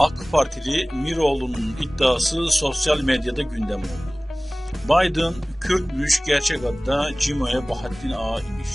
AK Partili Miroğlu'nun iddiası sosyal medyada gündem oldu. Biden Kürtmüş gerçek adı da Cimo'ya Bahattin Ağa imiş.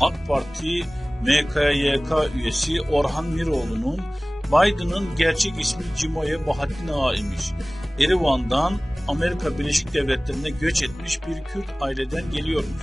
AK Parti MKYK üyesi Orhan Miroğlu'nun Biden'ın gerçek ismi Cimo'ya Bahattin Ağa imiş. Erivan'dan Amerika Birleşik Devletleri'ne göç etmiş bir Kürt aileden geliyormuş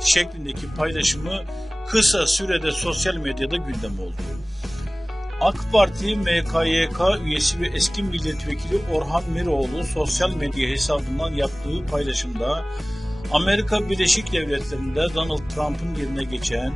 şeklindeki paylaşımı kısa sürede sosyal medyada gündem oldu. AK Parti MKYK üyesi ve eski milletvekili Orhan Miroğlu sosyal medya hesabından yaptığı paylaşımda Amerika Birleşik Devletleri'nde Donald Trump'ın yerine geçen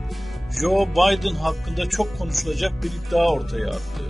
Joe Biden hakkında çok konuşulacak bir iddia ortaya attı.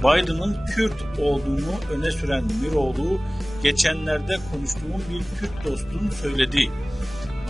Biden'ın Kürt olduğunu öne süren Miroğlu geçenlerde konuştuğum bir Kürt dostum söyledi.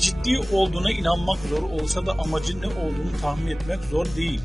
Ciddi olduğuna inanmak zor olsa da amacın ne olduğunu tahmin etmek zor değil.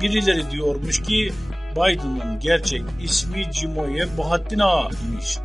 Birileri diyormuş ki Biden'ın gerçek ismi Cimoye Bahattin Ağa imiş.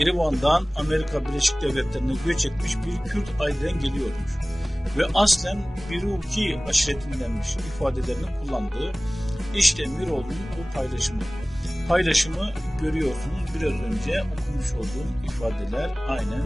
Erivan'dan Amerika Birleşik Devletleri'ne göç etmiş bir Kürt aileden geliyormuş. Ve aslen Biruki aşiretindenmiş ifadelerini kullandığı işte Miroğlu'nun bu paylaşımı. Paylaşımı görüyorsunuz biraz önce okumuş olduğum ifadeler aynen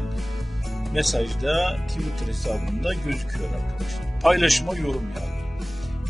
mesajda Twitter hesabında gözüküyor arkadaşlar. Paylaşıma yorum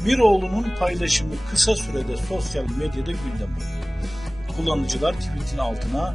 yazdı. Miroğlu'nun paylaşımı kısa sürede sosyal medyada gündem oldu. Kullanıcılar tweetin altına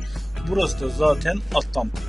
burası da zaten Atlantik.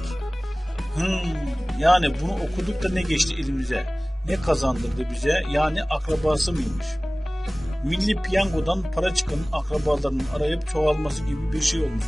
Hmm, yani bunu okuduk da ne geçti elimize? Ne kazandırdı bize? Yani akrabası mıymış? Milli piyangodan para çıkanın akrabalarının arayıp çoğalması gibi bir şey olmuş.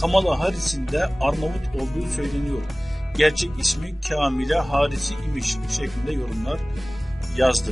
Kamala Harris'in de Arnavut olduğu söyleniyor. Gerçek ismi Kamile Harisi imiş şeklinde yorumlar yazdı.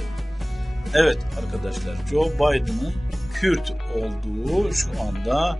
Evet arkadaşlar Joe Biden'ın Kürt olduğu şu anda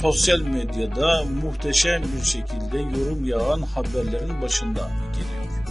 sosyal medyada muhteşem bir şekilde yorum yağan haberlerin başında geliyor.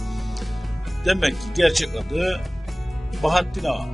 Demek ki gerçek adı Bahattin Ağa.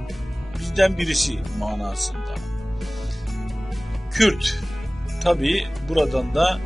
Bizden birisi manasında. Kürt. Tabi buradan da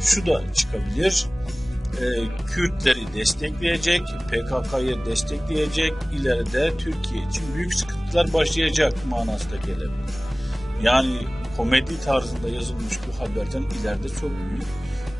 şu da çıkabilir Kürtleri destekleyecek, PKK'yı destekleyecek, ileride Türkiye için büyük sıkıntılar başlayacak manasında gelebilir. Yani komedi tarzında yazılmış bu haberden ileride çok büyük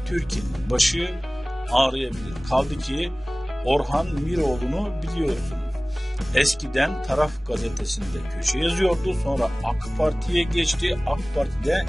Türkiye'nin başı ağrıyabilir. Kaldı ki Orhan Miroğlu'nu biliyorsunuz. Eskiden Taraf gazetesinde köşe yazıyordu. Sonra AK Parti'ye geçti. AK Parti'de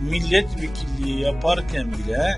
milletvekilliği yaparken bile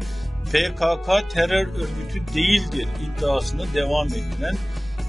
PKK terör örgütü değildir iddiasını devam ettiren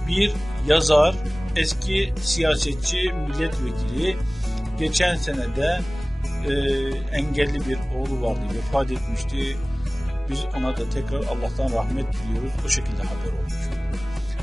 bir yazar, eski siyasetçi, milletvekili geçen senede e, engelli bir oğlu vardı, vefat etmişti. Biz ona da tekrar Allah'tan rahmet diliyoruz. O şekilde haber olmuş.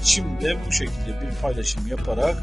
Şimdi de bu şekilde bir paylaşım yaparak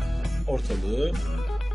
ortalığı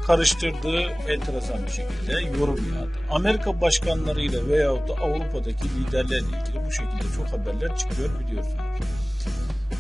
karıştırdığı enteresan bir şekilde yorum yağdı. Amerika başkanlarıyla veyahut da Avrupa'daki liderlerle ilgili bu şekilde çok haberler çıkıyor biliyorsunuz.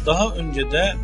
Daha önce de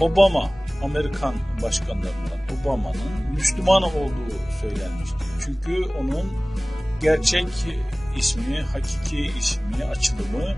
Obama, Amerikan başkanlarından Obama'nın Müslüman olduğu söylenmişti. Çünkü onun gerçek ismi, hakiki ismi, açılımı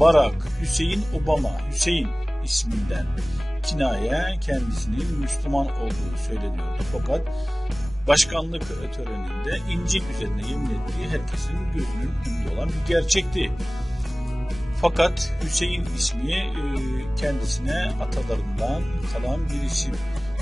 Barack Hüseyin Obama, Hüseyin isminden kinaya kendisinin Müslüman olduğu söyleniyordu. Fakat başkanlık töreninde İncil üzerine yemin ettiği herkesin gözünün önünde olan bir gerçekti. Fakat Hüseyin ismi e, kendisine atalarından kalan bir isim.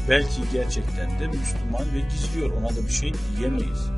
Belki gerçekten de Müslüman ve gizliyor. Ona da bir şey diyemeyiz.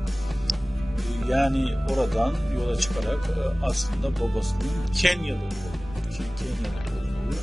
Yani oradan yola çıkarak e, aslında babasının Kenyalı olduğu, Kenyalı olduğu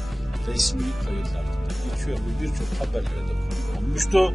resmi kayıtlarda geçiyor. Bu birçok haberlerde olmuştu.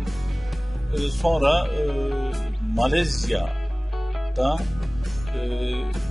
Ee, sonra e, Malezya'da e,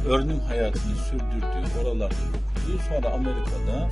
öğrenim hayatını sürdürdüğü, oralarda okudu. Sonra Amerika'da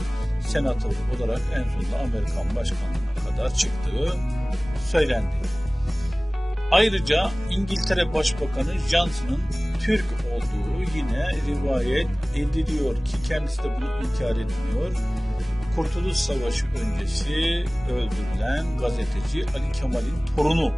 senatör olarak en sonunda Amerikan başkanlığına kadar çıktığı söylendi. Ayrıca İngiltere Başbakanı Johnson'ın Türk olduğu yine rivayet ediliyor ki kendisi de bunu inkar etmiyor. Kurtuluş Savaşı öncesi öldürülen gazeteci Ali Kemal'in torunu.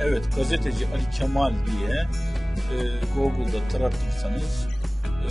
Evet gazeteci Ali Kemal diye e, Google'da taratırsanız e,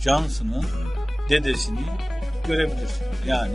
Johnson'ın dedesini görebilirsiniz. Yani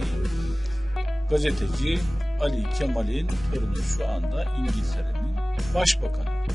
gazeteci Ali Kemal'in torunu şu anda İngiltere'nin başbakanı.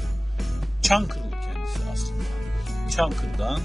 Çankırılı kendisi aslında. Çankırı'dan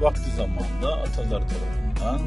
vakti zamanında atalar tarafından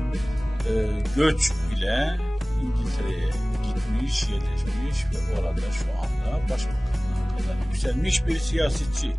göç ile İngiltere'ye gitmiş, yerleşmiş ve orada şu anda başbakanlığa kadar yükselmiş bir siyasetçi.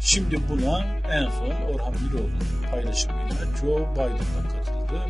Şimdi buna en son Orhan Miroğlu'nun paylaşımıyla Joe Biden'la katıldı.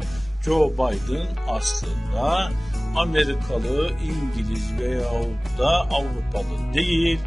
Joe Biden aslında Amerikalı, İngiliz veyahut da Avrupalı değil,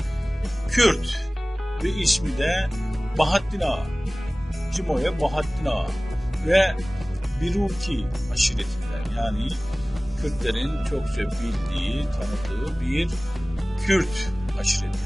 Kürt ve ismi de Bahattin Ağa. Cimoye Bahattin Ağa ve Biruki aşiretinden yani Kürtlerin çokça bildiği, tanıdığı bir Kürt aşireti.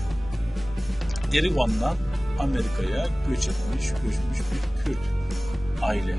Erivan'dan Amerika'ya göç etmiş, göçmüş bir Kürt aile.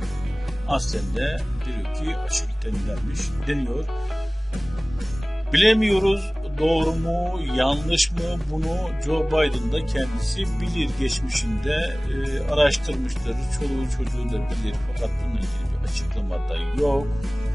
Aslen de Biruki aşiretlerindenmiş deniyor. Bilemiyoruz doğru mu, yanlış mı bunu Joe Biden da kendisi bilir geçmişinde e, araştırmıştır. Çoluğu çocuğu da bilir fakat bununla ilgili bir açıklama da yok.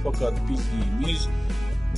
Fakat bildiğimiz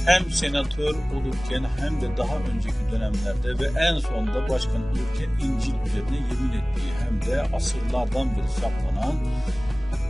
hem senatör olurken hem de daha önceki dönemlerde ve en sonunda başkan olurken İncil üzerine yemin ettiği hem de asırlardan beri saklanan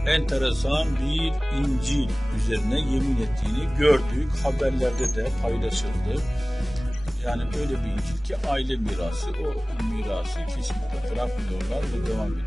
enteresan bir İncil üzerine yemin ettiğini gördük. Haberlerde de paylaşıldı. Yani öyle bir İncil ki aile mirası. O mirası kesinlikle bırakmıyorlar ve devam ediyor.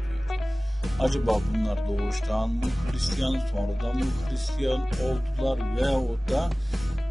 Acaba bunlar doğuştan mı Hristiyan, sonradan mı Hristiyan oldular veyahut da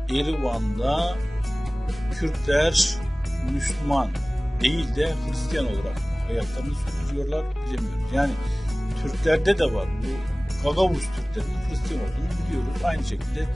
Erivan'da Kürtler Müslüman değil de Hristiyan olarak hayatlarını sürdürüyorlar bilemiyoruz. Yani Türklerde de var. Bu Gagavuz Türklerinin Hristiyan olduğunu biliyoruz. Aynı şekilde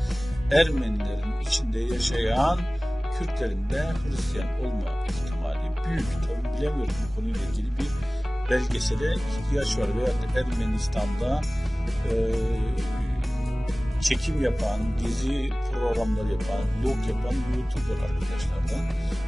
Ermenilerin içinde yaşayan Kürtlerin de Hristiyan olma ihtimali büyük. Tabi bilemiyorum bu konuyla ilgili bir belgesele ihtiyaç var. Veya da Ermenistan'da e, çekim yapan, dizi programları yapan, blog yapan YouTuber arkadaşlardan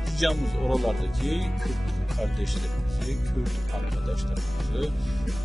ricamız oralardaki Kürt kardeşlerimizi, Kürt arkadaşlarımızı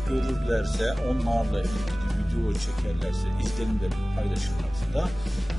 görürlerse, onlarla ilgili video çekerlerse, izlenimlerini paylaşırlarsa da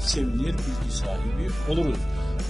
sevinir, bilgi sahibi oluruz.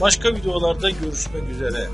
Başka videolarda görüşmek üzere.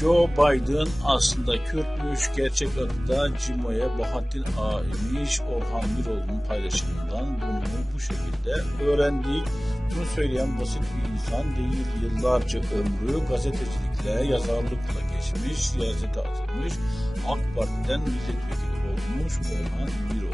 Joe Biden aslında Kürtmüş, gerçek adı da Cimoye Bahattin Ağa imiş. Orhan Miroğlu'nun paylaşımından bunu bu şekilde öğrendik. Bunu söyleyen basit bir insan değil. Yıllarca ömrü gazetecilikle, yazarlıkla geçmiş, siyasete atılmış. AK Parti'den milletvekili olmuş Orhan Miroğlu.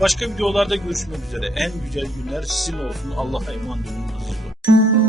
Başka videolarda görüşmek üzere. En güzel günler sizin olsun. Allah'a emanet olun. Aziz olun.